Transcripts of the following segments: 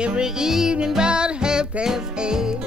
Every evening about half past eight,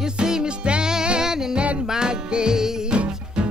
you see me standing at my gate,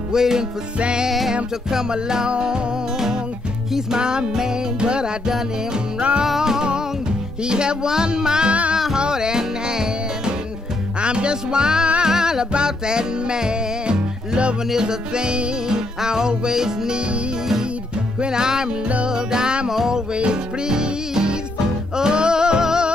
waiting for Sam to come along. He's my man, but I done him wrong. He have won my heart and hand. I'm just wild about that man. Loving is a thing I always need. When I'm loved, I'm always pleased. Oh,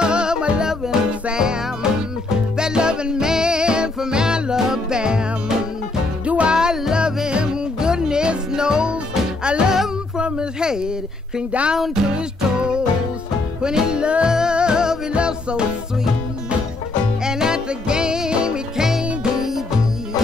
my loving Sam, that loving man from Alabama. Do I love him? Goodness knows. I love him from his head, clean down to his toes. When he love, he loves so sweet. And at the game, he can't be beat.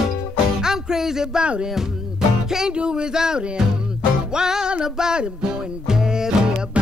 I'm crazy about him, can't do without him. Wild about him, going daffy about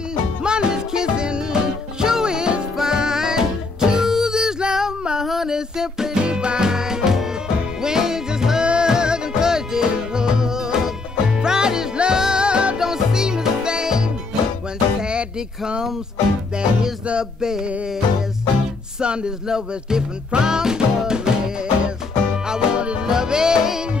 comes, that is the best. Sunday's love is different from the rest. I want his loving,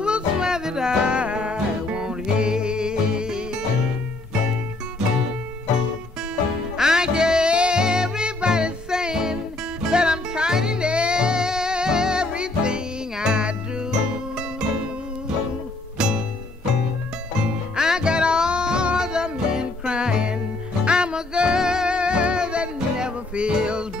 feels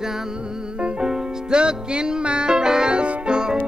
done stuck in my store.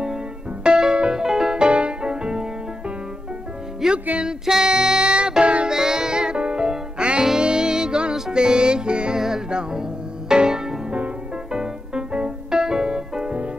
You can tell by that I ain't gonna stay here long.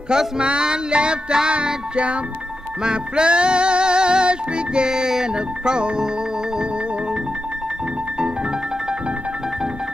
Cause my left eye jumped, my flesh began to crawl.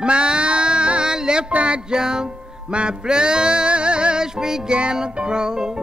My left eye jumped, my flesh began to crawl.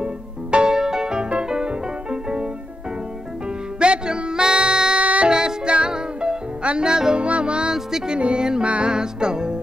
Better mind last dollar, another woman sticking in my store.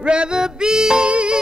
rather be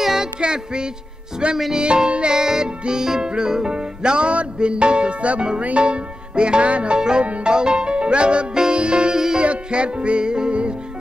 a catfish swimming in that deep blue. Lord, beneath a submarine, behind a floating boat, rather be a catfish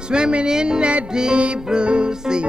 swimming in that deep blue sea.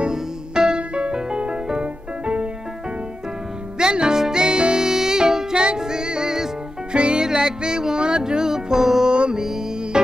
Then I stay in Texas, treated like they wanna do poor me.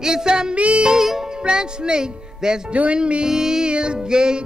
It's a me black snake that's doing me is gay.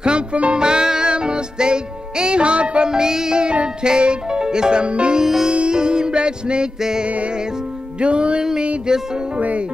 Come from my mistake, ain't hard for me to take. It's a mean black snake that's doing me this way.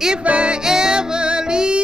If I ever leave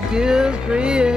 his crib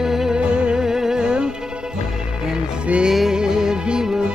and said he was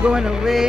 going away.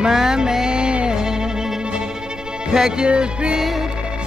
My man packed his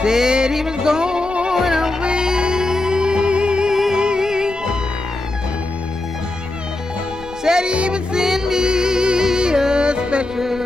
said he was going away. Said he would send me a special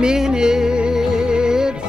minutes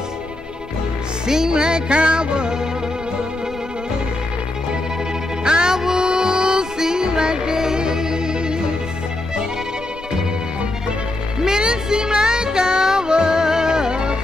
seem like hours. Hours seem like days. Minutes seem like hours.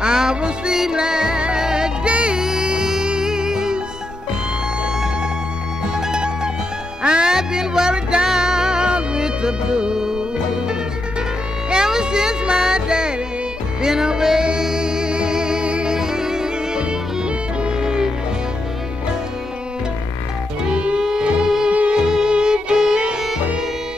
Hours seem like days. I've been worried down with the blues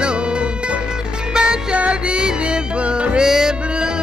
hello, special delivery blue.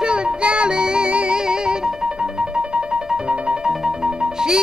too jolly. She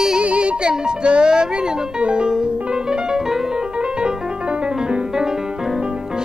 can stir it in a bowl.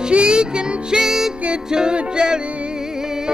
She can shake it to jelly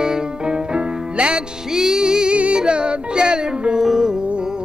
like she loves jelly roll.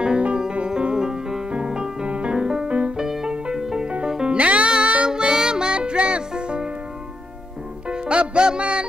Now I wear my dress above my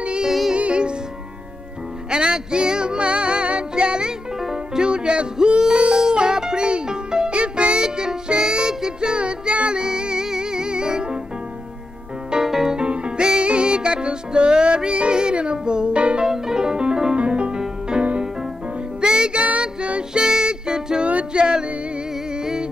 jelly,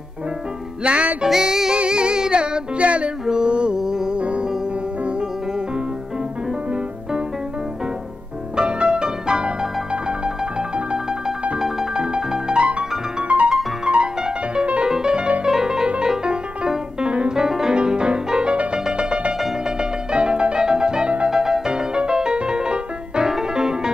like feet of jelly roll.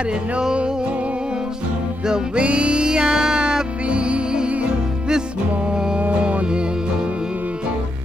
Everybody knows the way I feel this morning,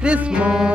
this morning.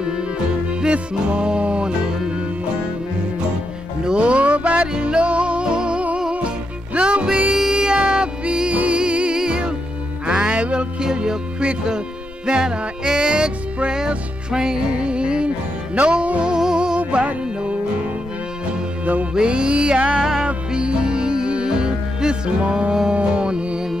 morning,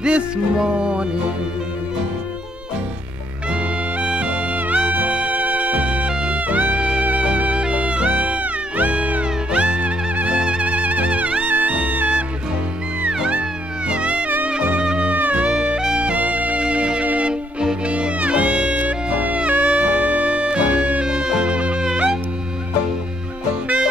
this morning.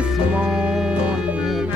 this morning.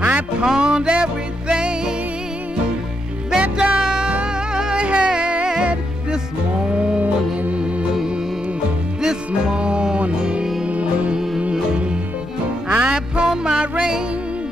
I pawned everything that I had this morning. This morning. I pawned my ring,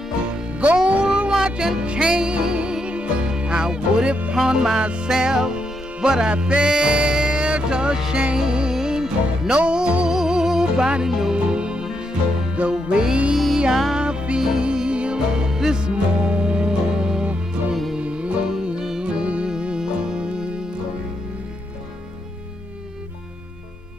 gold watch and chain. I would have pawned myself, but I felt ashamed. No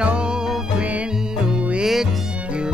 offering no excuse.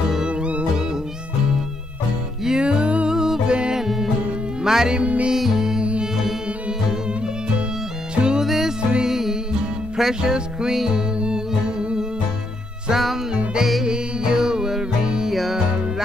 You've been mighty mean to this sweet, precious queen. Someday you will realize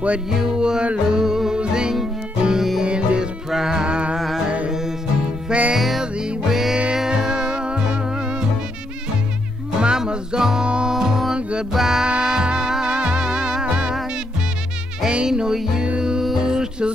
what you are losing in this pride.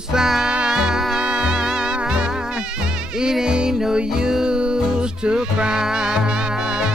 Sigh. It ain't no use to cry.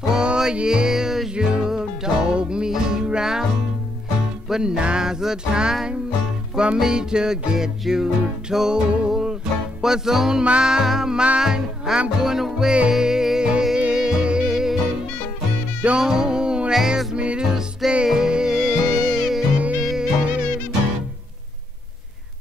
For years you've dogged me round, but now's the time for me to get you told what's on my mind. I'm going away. Don't ask me to stay.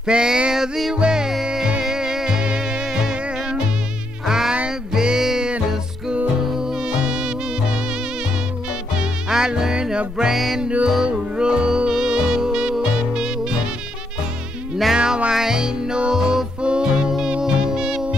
Fare thee well. I've been to school. I learned a brand new rule. Now I ain't no fool.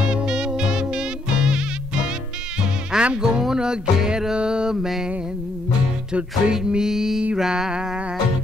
I'm gonna get a man to treat me right.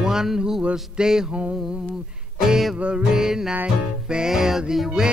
One who will stay home every night. Fare thee well.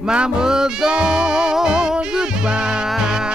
Mama's gone goodbye.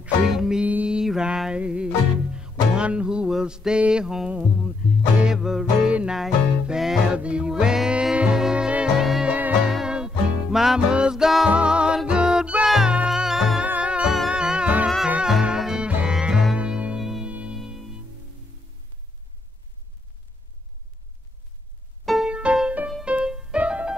To treat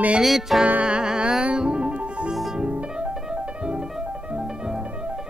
Many times,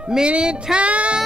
many times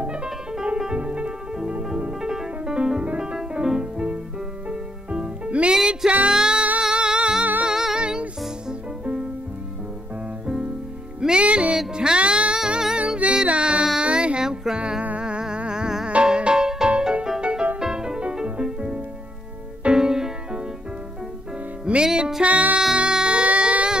times,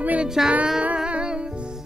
many times,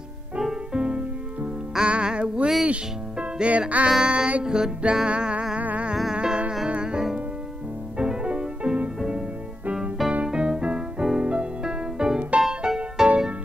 I wish that I could die.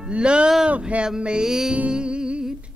Love have made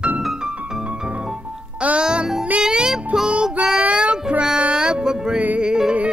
a many poor girl cry for bread.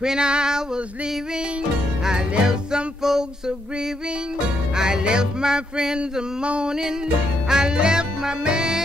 When I was leaving, I left some folks a grieving. I left my friends a moaning. I left my man.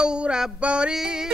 coat I bought him,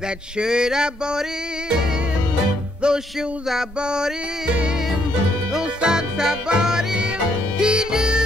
that shirt I bought him, those shoes I bought him, those socks I bought him. He knew.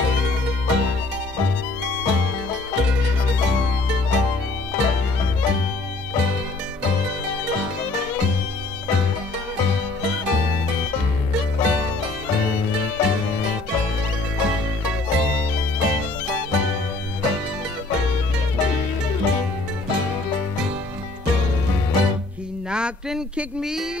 kicked me.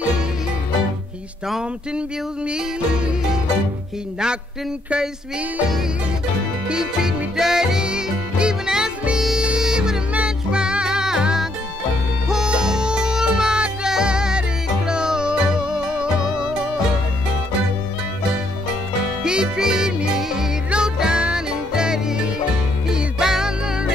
He stomped and abused me. He knocked and cursed me. He treated me dirty, even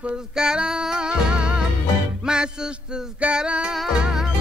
papa's got 'em, my sister's got 'em.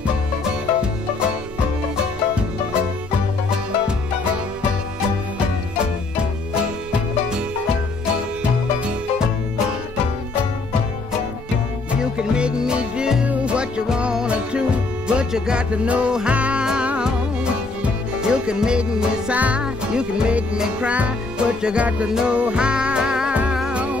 you got to know how.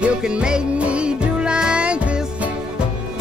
You can make me do like this.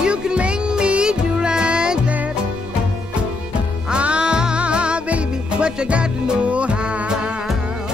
You can make me do like that. Ah, baby, but you got to know how.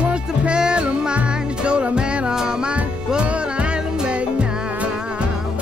Once the pal of mine stole a man of mine, but I'm back now.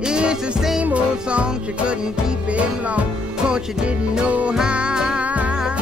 It's the same old song, she couldn't keep him long, cause she didn't know how.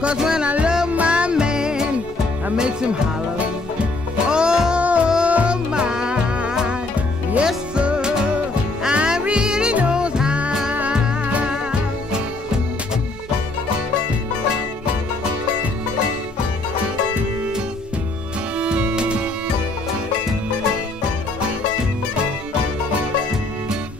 Cause when I I makes him holler.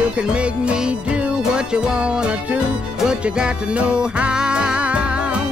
You can make me do what you wanna do, but you got to know how.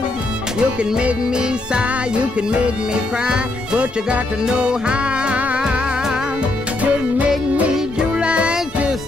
You can make me sigh, you can make me cry, but you got to know how. You can make me do like this,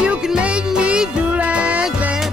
you can make me do like that.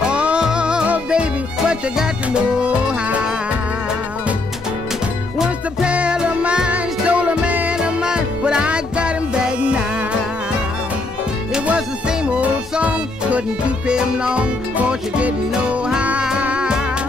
Oh, baby, but you got to know how. Couldn't keep him long, cause you didn't know how.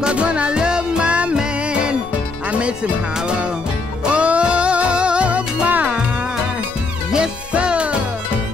Cause when I love my man, I makes him holler. Oh my, yes sir,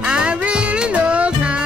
I really knows how.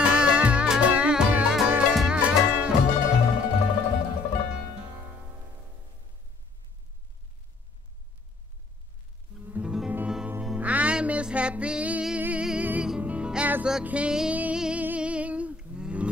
I'm as happy as a king,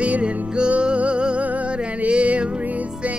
feeling good and everything.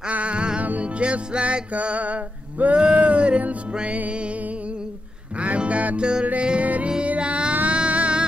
I'm just like a bird in spring. I've got to let it out.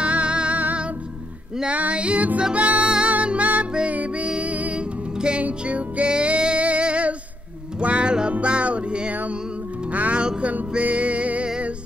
Now it's about my baby. Can't you guess? While about him, I'll confess.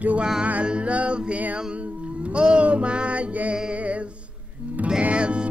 Do I love him? Oh my yes.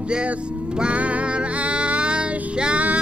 Just why I shout.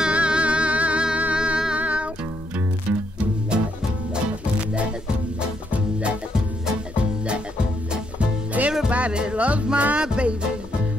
Everybody loves my baby,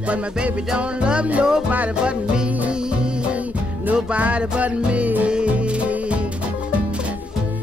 but my baby don't love nobody but me. Nobody but me.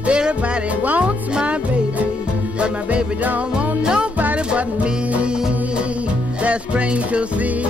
Everybody wants my baby, but my baby don't want nobody but me. That's spring to see.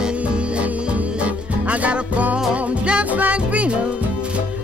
I got a form just like Venus.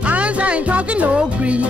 I ain't talking no Greek.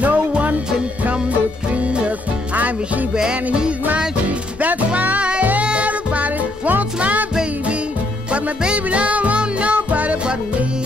No one can come between us. I'm a sheep and he's my sheep. That's why everybody wants my baby, but my baby don't want nobody but me.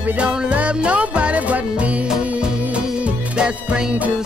Baby don't love nobody but me. That's plain to